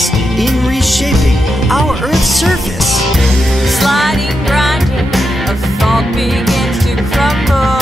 assist in reshaping our Earth's surface. Sliding, grinding, assault begins to crumble.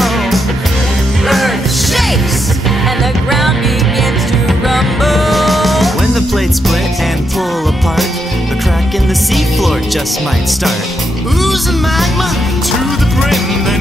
Earth shakes, and the ground begins to rumble. When the plates split and pull apart, a crack in the seafloor just might start. Oozing magma to the brim,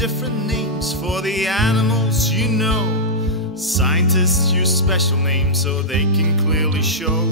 different names for the animals you know. Scientists use special names so they can clearly show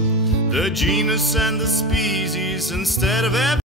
the genus and the species instead of every